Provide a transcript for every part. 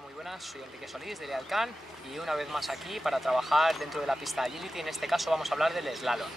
Muy buenas, soy Enrique Solís de Lealcan y una vez más aquí para trabajar dentro de la pista Agility, en este caso vamos a hablar del slalom.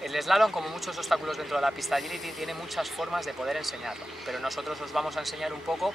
El slalom, como muchos obstáculos dentro de la pista Agility, tiene muchas formas de poder enseñarlo, pero nosotros os vamos a enseñar un poco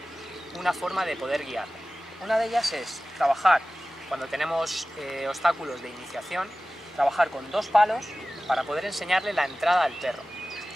una forma de poder guiarlo. Una de ellas es trabajar, cuando tenemos eh, obstáculos de iniciación, trabajar con dos palos para poder enseñarle la entrada al perro.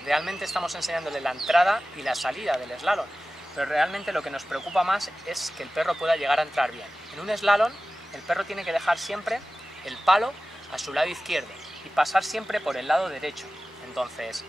Realmente estamos enseñándole la entrada y la salida del slalom, pero realmente lo que nos preocupa más es que el perro pueda llegar a entrar bien. En un slalom, el perro tiene que dejar siempre el palo a su lado izquierdo y pasar siempre por el lado derecho. Entonces,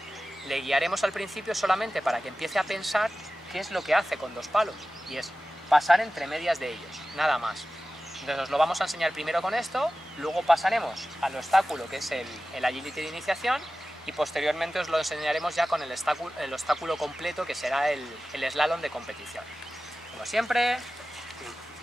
le guiaremos al principio solamente para que empiece a pensar qué es lo que hace con dos palos, y es pasar entre medias de ellos, nada más. Entonces lo vamos a enseñar primero con esto, luego pasaremos al obstáculo que es el, el agility de iniciación y posteriormente os lo enseñaremos ya con el obstáculo, completo que será el, el slalom de competición. Como siempre,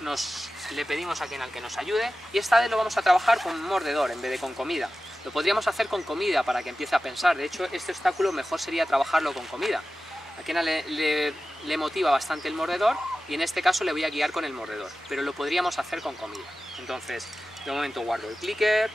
nos, le pedimos a quien que nos ayude y esta vez lo vamos a trabajar con mordedor en vez de con comida. Lo podríamos hacer con comida para que empiece a pensar, de hecho este obstáculo mejor sería trabajarlo con comida. A quien le, le, le motiva bastante el mordedor y en este caso le voy a guiar con el mordedor, pero lo podríamos hacer con comida. Entonces, de momento guardo el clicker,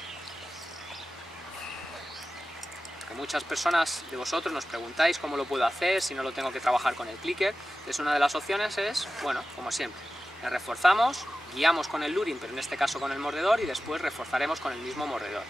que muchas personas de vosotros nos preguntáis cómo lo puedo hacer, si no lo tengo que trabajar con el clicker. Es una de las opciones, es, bueno, como siempre, le reforzamos, guiamos con el luring, pero en este caso con el mordedor, y después reforzaremos con el mismo mordedor.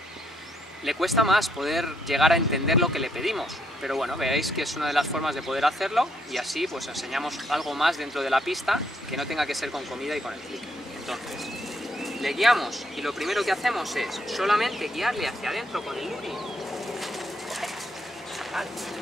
Le cuesta más poder llegar a entender lo que le pedimos, pero bueno, veréis que es una de las formas de poder hacerlo, y así pues enseñamos algo más dentro de la pista que no tenga que ser con comida y con el clicker. Entonces, le guiamos, y lo primero que hacemos es solamente guiarle hacia adentro con el luring,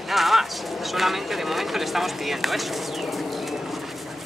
Nada más, solamente de momento le estamos pidiendo eso.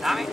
¿Sabe?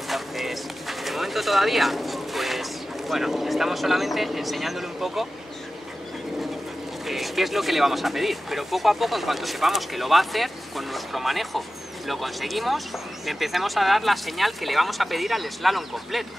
Entonces, de momento todavía, pues bueno, estamos solamente enseñándole un poco eh, qué es lo que le vamos a pedir, pero poco a poco, en cuanto sepamos que lo va a hacer, con nuestro manejo lo conseguimos, empecemos a dar la señal que le vamos a pedir al slalom completo.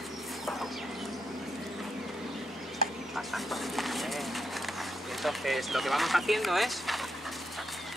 Entonces lo que vamos haciendo es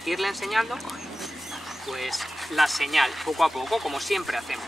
irle enseñando pues la señal poco a poco, como siempre hacemos.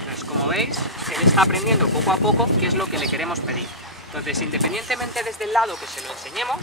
Entonces como veis, él está aprendiendo poco a poco qué es lo que le queremos pedir. Entonces independientemente desde el lado que se lo enseñemos,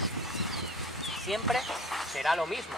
siempre será lo mismo.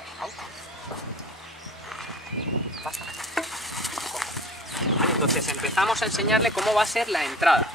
Entonces empezamos a enseñarle cómo va a ser la entrada.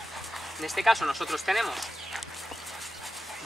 En este caso nosotros tenemos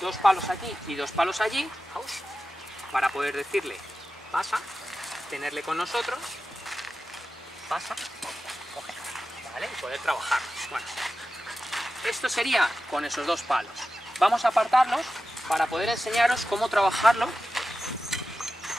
dos palos aquí y dos palos allí, para poder decirle, pasa, tenerle con nosotros, pasa, coge, ¿vale? Y poder trabajar. Bueno, esto sería con esos dos palos. Vamos a apartarlos para poder enseñaros cómo trabajarlo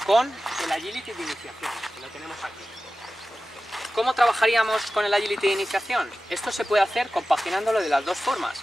con el agility de iniciación, que lo tenemos aquí. ¿Cómo trabajaríamos con el Agility de iniciación? Esto se puede hacer compaginándolo de las dos formas.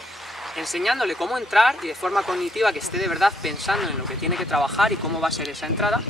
Enseñándole cómo entrar y de forma cognitiva que esté de verdad pensando en lo que tiene que trabajar y cómo va a ser esa entrada,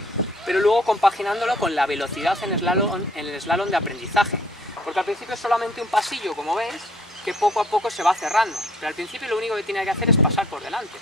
pero luego compaginándolo con la velocidad en, slalom, en el slalom de aprendizaje. Porque al principio es solamente un pasillo, como veis, que poco a poco se va cerrando. Pero al principio lo único que tiene que hacer es pasar por delante.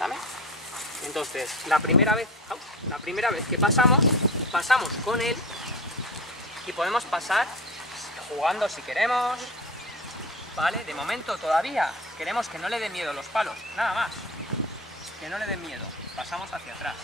¿Vale? Entonces, la primera vez, la primera vez que pasamos, pasamos con él y podemos pasar jugando si queremos, ¿vale? De momento todavía queremos que no le den miedo los palos, nada más, que no le den miedo, pasamos hacia atrás.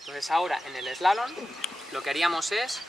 Entonces ahora en el slalom lo que haríamos es,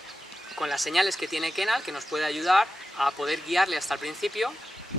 con las señales que tiene Kenal, que nos puede ayudar a poder guiarle hasta el principio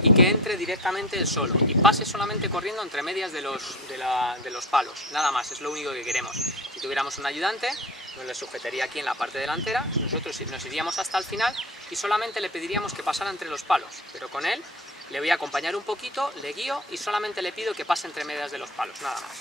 y que entre directamente el solo y pase solamente corriendo entre medias de los, de, la, de los palos, nada más, es lo único que queremos. Si tuviéramos un ayudante, nos le sujetaría aquí en la parte delantera, nosotros nos iríamos hasta el final y solamente le pediríamos que pasara entre los palos, pero con él le voy a acompañar un poquito, le guío y solamente le pido que pase entre medias de los palos, nada más.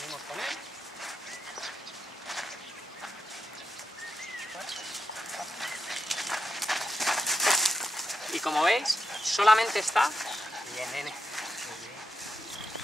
Venimos con él. Y como veis, solamente está... Bien, nene.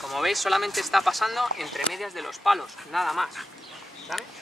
Como veis, solamente está pasando entre medias de los palos, nada más. ¿Vale?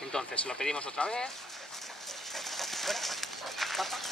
Entonces, lo pedimos otra vez. Coge.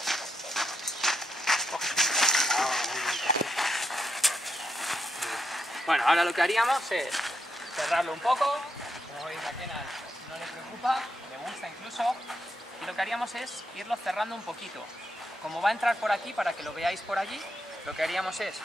ahora lo que haríamos es cerrarlo un poco, como veis no le preocupa, le gusta incluso, y lo que haríamos es irlo cerrando un poquito. Como va a entrar por aquí, para que lo veáis por allí, lo que haríamos es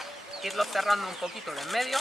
irlo cerrando un poquito de en medio,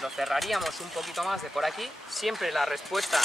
lo cerraríamos un poquito más de por aquí, siempre la respuesta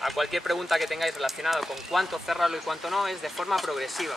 a cualquier pregunta que tengáis relacionado con cuánto cerrarlo y cuánto no es de forma progresiva,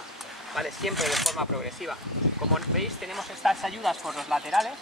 ¿vale? Siempre de forma progresiva. Como veis tenemos estas ayudas por los laterales,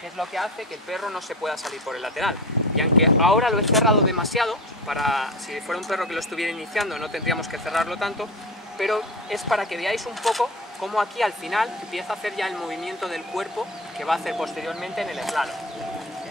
que es lo que hace que el perro no se pueda salir por el lateral. Y aunque ahora lo he cerrado demasiado, para si fuera un perro que lo estuviera iniciando no tendríamos que cerrarlo tanto, pero es para que veáis un poco cómo aquí al final empieza a hacer ya el movimiento del cuerpo que va a hacer posteriormente en el slalom.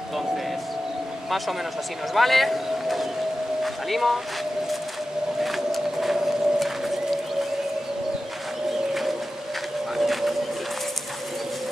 Entonces, más o menos así nos vale. Salimos.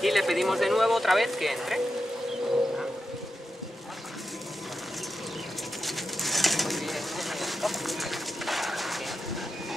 Y le pedimos de nuevo otra vez que entre.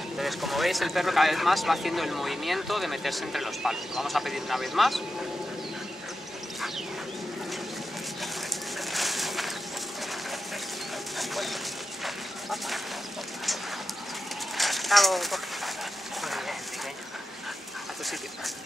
Entonces, como veis, el perro cada vez más va haciendo el movimiento de meterse entre los palos. vamos a pedir una vez más.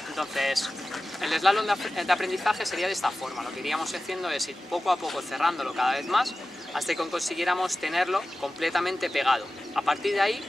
Entonces, el slalom de aprendizaje sería de esta forma. Lo que iríamos haciendo es ir poco a poco cerrándolo cada vez más hasta que consiguiéramos tenerlo completamente pegado. A partir de ahí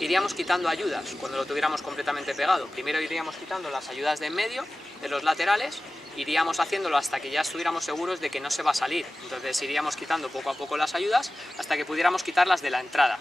iríamos quitando ayudas cuando lo tuviéramos completamente pegado. Primero iríamos quitando las ayudas de en medio, de los laterales, iríamos haciéndolo hasta que ya estuviéramos seguros de que no se va a salir. Entonces iríamos quitando poco a poco las ayudas hasta que pudiéramos quitarlas de la entrada.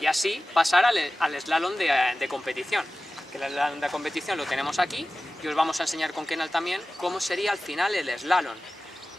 Y así pasar al, al slalom de, de competición. Que el slalom de competición lo tenemos aquí y os vamos a enseñar con Kenal también cómo sería al final el slalom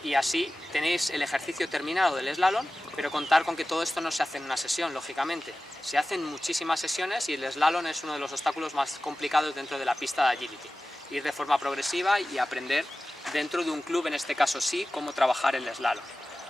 y así tenéis el ejercicio terminado del slalom, pero contar con que todo esto no se hace en una sesión, lógicamente. Se hacen muchísimas sesiones y el slalom es uno de los obstáculos más complicados dentro de la pista de agility. Ir de forma progresiva y aprender dentro de un club, en este caso sí, cómo trabajar el slalom.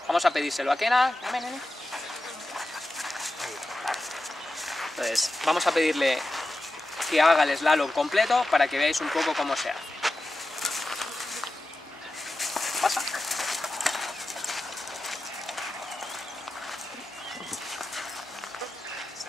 Vamos a pedírselo a Kena. Entonces, vamos a pedirle que haga el slalom completo para que veáis un poco cómo se hace. Pasa.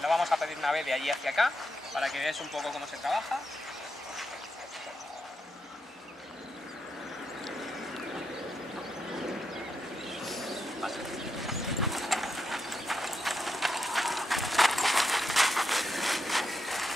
lo vamos a pedir una vez de allí hacia acá, para que veáis un poco cómo se trabaja.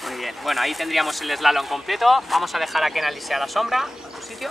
Muy bien, bueno, ahí tendríamos el slalom completo. Vamos a dejar a Kenalise a la sombra, a su sitio.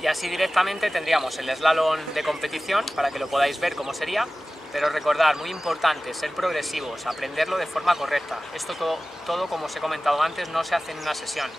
Y así directamente tendríamos el slalom de competición, para que lo podáis ver cómo sería. Pero recordar, muy importante, ser progresivos, aprenderlo de forma correcta. Esto todo, todo, como os he comentado antes, no se hace en una sesión.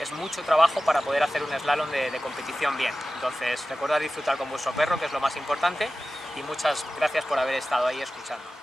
Es mucho trabajo para poder hacer un slalom de, de competición bien. Entonces, recordad disfrutar con vuestro perro, que es lo más importante, y muchas gracias por haber estado ahí escuchando.